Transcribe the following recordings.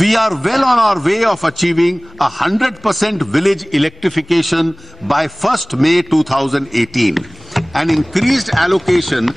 We are well on our way of achieving 100% village electrification by 1st May 2018. An increased allocation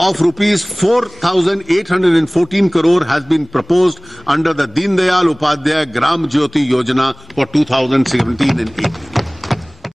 of rupees 4,814 crore has been proposed under the Deen Dayal Upadhyay Gram Jyoti Yojana for 2017 and 18.